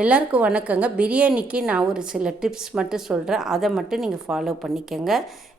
எல்லாருக்கும் வணக்கங்க. பிரியாணிக்கு நான் ஒரு சில டிப்ஸ் மட்டும் சொல்கிறேன் அதை மட்டும் நீங்கள் ஃபாலோ பண்ணிக்கோங்க.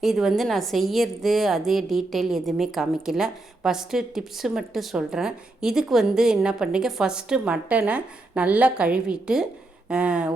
இது வந்து நான் செய்யறது அதே டீட்டெயில் எதுவுமே காமிக்கல. ஃபஸ்ட்டு டிப்ஸு மட்டும் சொல்கிறேன் இதுக்கு வந்து என்ன பண்ணுறீங்க ஃபஸ்ட்டு மட்டனை நல்லா கழுவிட்டு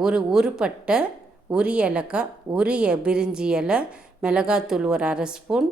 ஒரு ஒரு பட்டை ஒரு ஏலக்காய் ஒரு பிரிஞ்சி இலை மிளகாத்தூள் ஒரு அரை ஸ்பூன்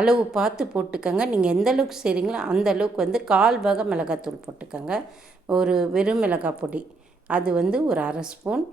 அளவு பார்த்து போட்டுக்கோங்க. நீங்கள் எந்த அளவுக்கு செய்கிறீங்களோ அந்த அளவுக்கு வந்து கால் பாக மிளகாத்தூள் போட்டுக்கோங்க. ஒரு வெறும் மிளகாய் பொடி. அது வந்து ஒரு அரை ஸ்பூன்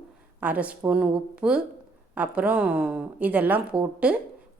அரை ஸ்பூன் உப்பு அப்புறம் இதெல்லாம் போட்டு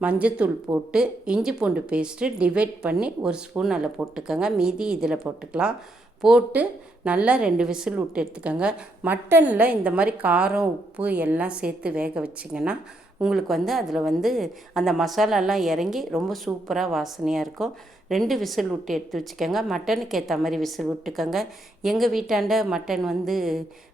மஞ்சத்தூள் போட்டு இஞ்சி பூண்டு பேஸ்ட்டு டிவைட் பண்ணி ஒரு ஸ்பூன் அதில் போட்டுக்கோங்க. மீதி இதில் போட்டுக்கலாம். போட்டு நல்லா ரெண்டு விசில் விட்டு எடுத்துக்கோங்க. மட்டனில் இந்த மாதிரி காரம் உப்பு எல்லாம் சேர்த்து வேக வச்சிங்கன்னா உங்களுக்கு வந்து அதில் வந்து அந்த மசாலாலாம் இறங்கி ரொம்ப சூப்பராக வாசனையாக இருக்கும். ரெண்டு விசில் விட்டு எடுத்து வச்சுக்கோங்க. மட்டனுக்கு ஏற்ற மாதிரி விசில் விட்டுக்கோங்க. எங்கள் வீட்டாண்ட மட்டன் வந்து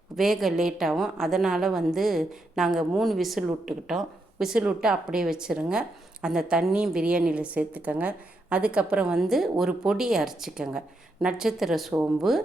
வேக லேட் ஆகும். அதனால் வந்து நாங்கள் மூணு விசில் விட்டுக்கிட்டோம். விசில் விட்டு அப்படியே வச்சுருங்க. அந்த தண்ணியும் பிரியாணியில் சேர்த்துக்கோங்க. அதுக்கப்புறம் வந்து ஒரு பொடி அரைச்சிக்கோங்க. நட்சத்திர சோம்பு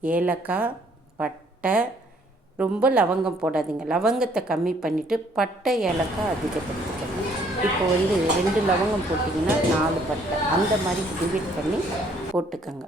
ஏலக்காய் பட்டை ரொம்ப லவங்கம் போடாதீங்க. லவங்கத்தை கம்மி பண்ணிவிட்டு பட்டை ஏலக்காய் அதிகப்படுத்திக்கணும் இப்போ வந்து ரெண்டு லவங்கம் போட்டிங்கன்னா நாலு பட்டை. அந்த மாதிரி டிவைட் பண்ணி போட்டுக்கோங்க.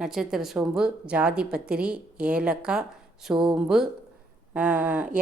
நட்சத்திர சோம்பு ஜாதி பத்திரி ஏலக்காய் சோம்பு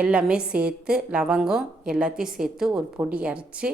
எல்லாமே சேர்த்து லவங்கம் எல்லாத்தையும் சேர்த்து ஒரு பொடி அரைச்சி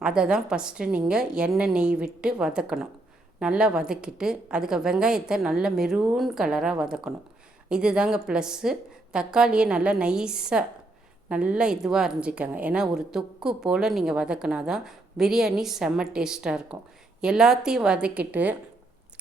அதை தான் ஃபஸ்ட்டு நீங்கள் எண்ணெய் நெய் விட்டு வதக்கணும். நல்லா வதக்கிட்டு அதுக்கு வெங்காயத்தை நல்ல மெரூன் கலராக வதக்கணும். இதுதாங்க ப்ளஸ்ஸு தக்காளியை நல்லா நைஸாக நல்லா இதுவாக அரிஞ்சிக்கங்க. ஏன்னா ஒரு தொக்கு போல் நீங்கள் வதக்கினா தான் பிரியாணி செம்ம டேஸ்ட்டாக இருக்கும். எல்லாத்தையும் வதக்கிட்டு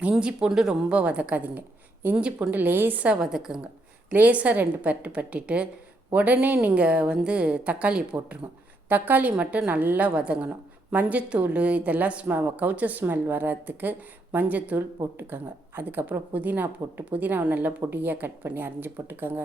இஞ்சி பூண்டு ரொம்ப வதக்காதீங்க. இஞ்சி பூண்டு லேசாக வதக்குங்க. லேசாக ரெண்டு பட்டு பட்டிட்டு உடனே நீங்கள் வந்து தக்காளியை போட்டுருங்க. தக்காளி மட்டும் நல்லா வதங்கணும். மஞ்சத்தூள் இதெல்லாம் ஸ்ம கவுச்ச ஸ்மெல் வர்றதுக்கு மஞ்சத்தூள் போட்டுக்கோங்க. அதுக்கப்புறம் புதினா போட்டு புதினாவை நல்லா பொடியாக கட் பண்ணி அரிஞ்சு போட்டுக்கோங்க.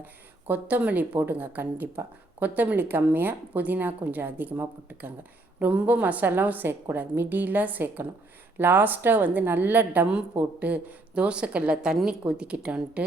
கொத்தமல்லி போடுங்க கண்டிப்பாக கொத்தமல்லி கம்மியாக புதினா கொஞ்சம் அதிகமாக போட்டுக்கோங்க. ரொம்ப மசாலாவும் சேர்க்கக்கூடாது மிடியிலாக சேர்க்கணும். லாஸ்ட்டாக வந்து நல்லா டம் போட்டு தோசைக்கல்ல தண்ணி கொதிக்கிட்டோன்ட்டு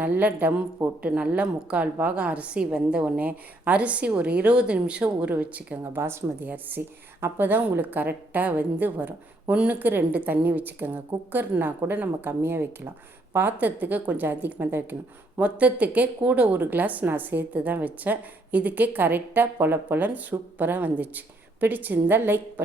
நல்லா டம் போட்டு நல்லா முக்கால் பாகம் அரிசி வெந்த உடனே அரிசி ஒரு இருபது நிமிஷம் ஊற வச்சுக்கோங்க பாஸ்மதி அரிசி. அப்போ தான் உங்களுக்கு கரெக்டாக வெந்து வரும். ஒன்றுக்கு ரெண்டு தண்ணி வச்சுக்கோங்க. குக் குக்கர்னா கூட நம்ம கம்மியாக வைக்கலாம். பாத்திரத்துக்கு கொஞ்சம் அதிகமாக தான் வைக்கணும். மொத்தத்துக்கே கூட ஒரு கிளாஸ் நான் சேர்த்து தான் வச்சேன். இதுக்கே கரெக்டாக பொல பொலன்னு சூப்பராக வந்துச்சு. பிடிச்சிருந்தா லைக் பண்ணி.